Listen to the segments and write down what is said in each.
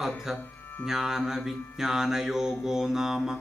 अथ ज्ञानविज्ञानयोगो नाम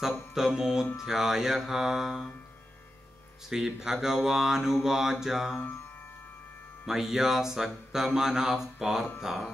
सप्तमोऽध्यायः। श्रीभगवानुवाच। मय्यासक्तमनः पार्थ।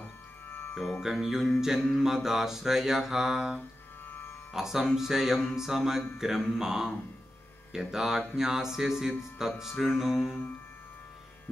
योगं युञ्जन्मदाश्रयः। असंशयं समग्रं मां यदा ज्ञास्यसि तच्छृणु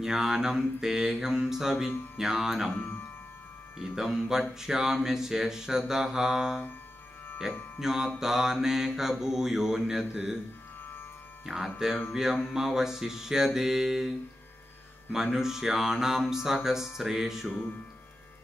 ज्ञानं तेऽहं सविज्ञानम् इदं वक्ष्याम्यशेषदः यज्ञाता नेह भूयोऽन्यत् ज्ञातव्यम् अवशिष्यते। मनुष्याणां सहस्रेषु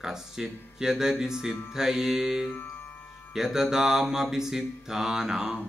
कश्चित् यदति सिद्धये। यतदामपि सिद्धानां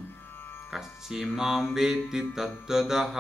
कश्चिमां वेत्ति तत्त्वतः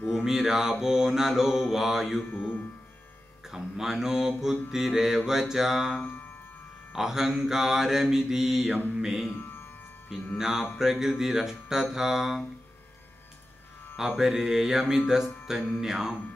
भूमिरापो नलो वायुः खं मनो बुद्धिरेव च अहङ्कारमिदीयं मे भिन्ना प्रकृतिरष्टथा। अपरेयमिदस्तन्यां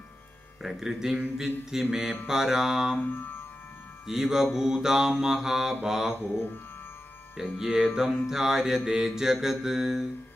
प्रकृतिं विद्धि मे पराम्। जीवभूतां महाबाहो ययेदं धार्यते जगत्।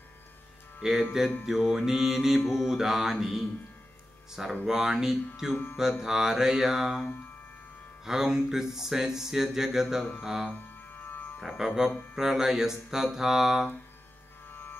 एतद्योनीनि भूतानि सर्वाणीत्युपधारय। अहं कृत्स्नस्य जगतः प्रभवप्रलयस्तथा।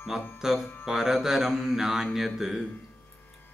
मत्तः परतरं नान्यत्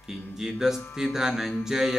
किञ्चिदस्ति धनञ्जय।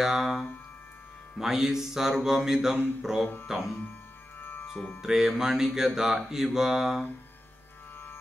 मयि सर्वमिदं प्रोक्तं सूत्रे मणिगदा इव।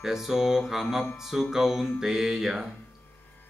यशोऽहमप्सु कौन्तेय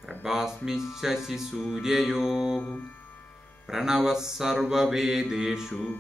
प्रभास्मि शशिसूर्ययोः प्रणवः सर्ववेदेषु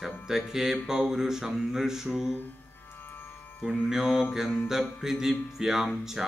शब्दखे पौरुषं नृषु। पुण्यो गन्धपृथिव्यां च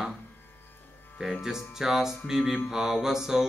तेजश्चास्मि विभावसौ।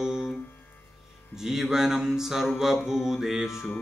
जीवनं सर्वभूतेषु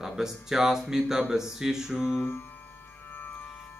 तपश्चास्मि तपस्विषु।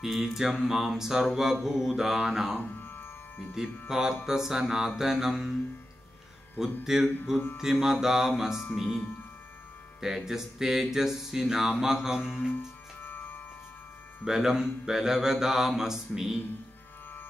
बीजं मां सर्वभूतानां विधिपार्थसनातनम्। बुद्धिर्बुद्धिमदामस्मि। तेजस्तेजस्विनामहम् बलं बलवदामस्मि।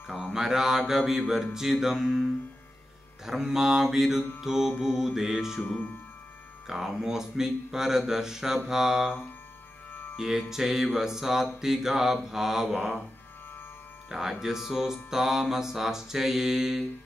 कामरागविवर्जितम्। धर्माविरुद्धो भूतेषु। कामोऽस्मि परदर्शभा। ये चैव सात्विका भावा राजसोस्तामसाश्च ये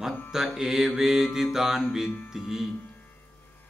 मत्त एवेति तान् विद्धि।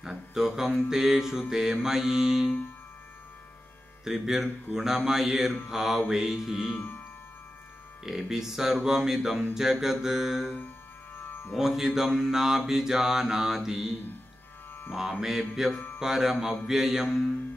न त्वहं तेषु ते मयि। त्रिभिर्गुणमयैर्भावैः। एभिः सर्वमिदं जगत् मोहितं नाभिजानाति मामेभ्यः परमव्ययम्।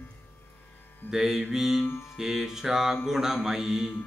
दैवी ह्येषा गुणमयी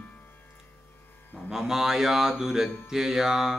मम माया दुरत्यया।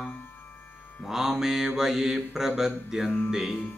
मामेव ये प्रबध्यन्ते।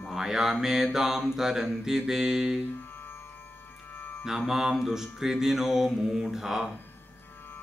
मायामेतां तरन्ति ते। न मां दुष्कृतिनो मूढा।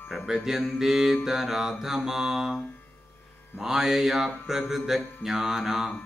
प्रपद्यन्ते तराधमा। मायया प्रहृतज्ञाना।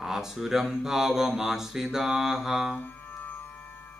आसुरं भावमाश्रिताः।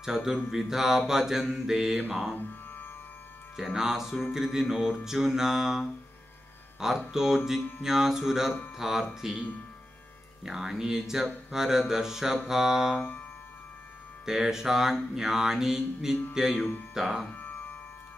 चतुर्विधा भजन्ते मां जनासुकृतिनोऽर्जुन अर्थो जिज्ञासुरर्थार्थी ज्ञानी च परदर्शभा। तेषां ज्ञानी नित्ययुक्ता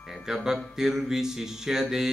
एकभक्तिर्विशिष्यते।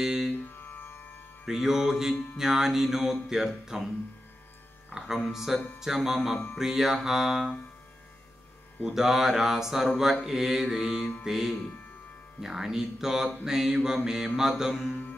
प्रियो हि ज्ञानिनोत्यर्थम् अहं सच्च मम प्रियः। उदारा सर्व एते ज्ञानित्वात्नैव मे मदम्।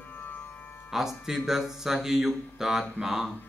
अस्थितः स हि युक्तात्मा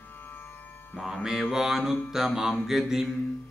मामेवानुत्तमां गतिम्।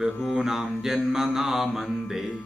बहूनां जन्मनामन्दे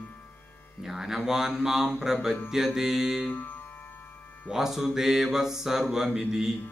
ज्ञानवान् मां प्रपद्यते। वासुदेवः सर्वमिति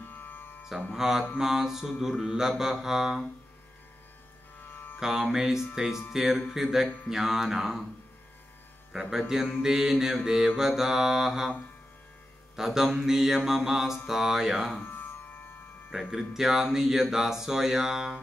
समात्मा सुदुर्लभः। कामैस्तैस्तिर्हृदज्ञाना प्रपद्यन्ते न देवताः तदं नियममास्ताय। प्रकृत्या नियदा स्वया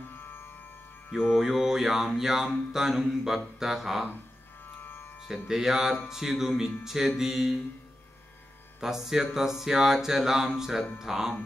यो यो यां यां तनुं भक्तः। श्रद्धयार्चितुमिच्छति। तस्य तस्याचलां श्रद्धां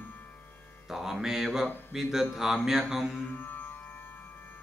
तामेव विदधाम्यहम्।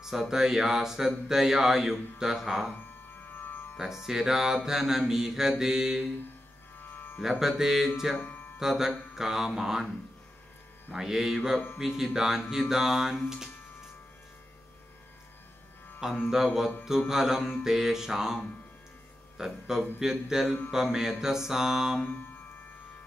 सतया श्रद्धया युक्तः तस्य राधनमीहदे। लभते च ततः कामान्। मयैव विहितान् हितान्। अन्धवत्तुफलं तेषां तद्भव्यत्यल्पमेधसां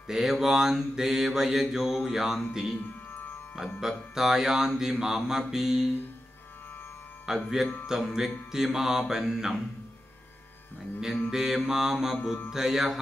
देवान् देवयजो यान्ति। मद्भक्ता यान्ति मामपि। अव्यक्तं व्यक्तिमापन्नं मन्यन्ते मामबुद्धयः।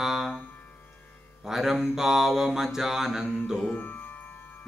परं भावमजानन्दो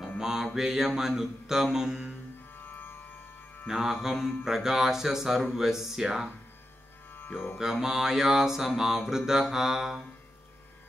ममाव्ययमनुत्तमम्। नाहं प्रकाशसर्वस्य योगमायासमावृतः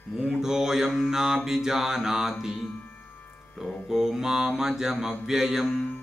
मूढोऽयं नाभिजानाति लोको मामजमव्ययम्।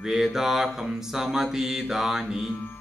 वेदाहं समतीतानि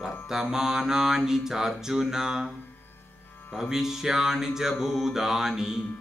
वर्तमानानि चार्जुन भविष्याणि च भूतानि।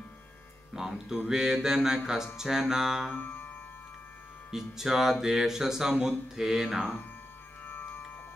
मां तु वेद न कश्चन इच्छादेशसमुत्थेन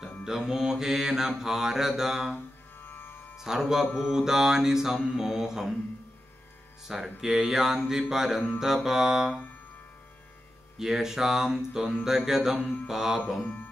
दन्दमोहेन भारत सर्वभूतानि सम्मोहं सर्गे यान्ति परन्तप येषां त्वन्दगतं पापं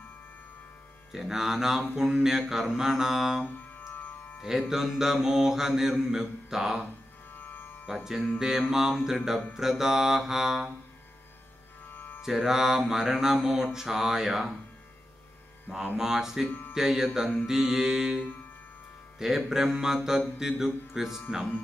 जनानां पुण्यकर्मणां ते द्वन्द्वमोहनिर्मुक्ता पचन्ते मां दृढव्रताः जरामरणमोक्षाय मामाश्रित्य यदन्ति ये ते ब्रह्म तद्विदुःकृत्स्नम्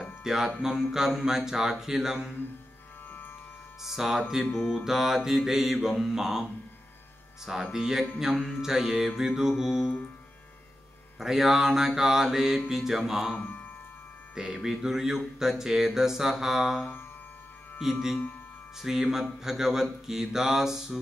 अध्यात्मं कर्म चाखिलम्। साधिभूताधिदैवं मां साधियज्ञं च ये विदुः। प्रयाणकालेऽपि च मां ते विदुर्युक्तचेतसः इति श्रीमद्भगवद्गीतासु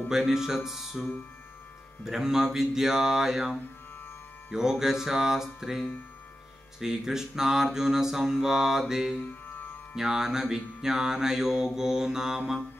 उपनिषत्सु ब्रह्मविद्यायां योगशास्त्रे श्रीकृष्णार्जुनसंवादे ज्ञानविज्ञानयोगो नाम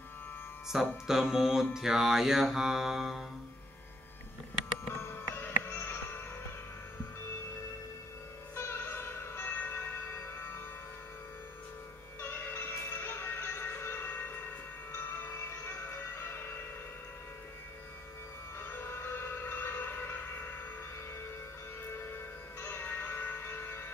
सप्तमोऽध्यायः